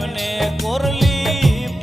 কেমনে করলি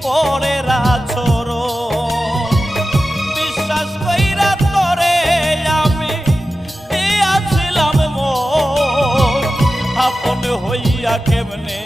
পরে রাছর বিশ্বাস কইরা তরে আমি দিয়াছিলাম মন। আপন হইয়া কেমনে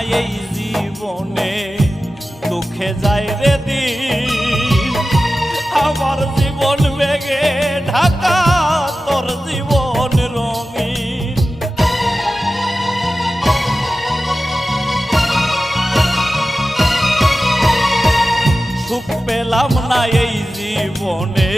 এই জীবনে, দুঃখে যায় রে দিন। আমার জীবন বেগে ঢাকা, তোর জীবন রঙিন। সুখ পেলাম না এই জীবনে,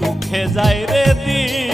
দুঃখে যায় রে দিন।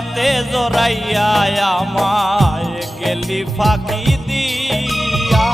মায়াতে জোরাইয়া আমায় গেলি ফাঁকি দিয়া।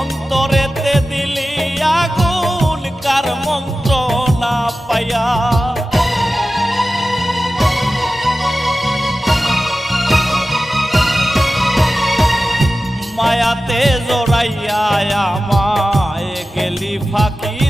অন্তরেতে দিলি আগুন, কার মন্ত্র না পায়া মায়াতে জোরাইয়া আমায় গেলি ফাঁকি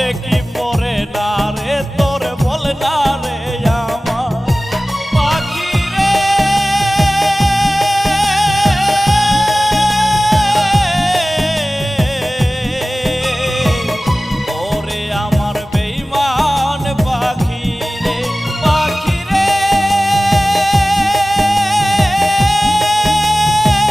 মনে কি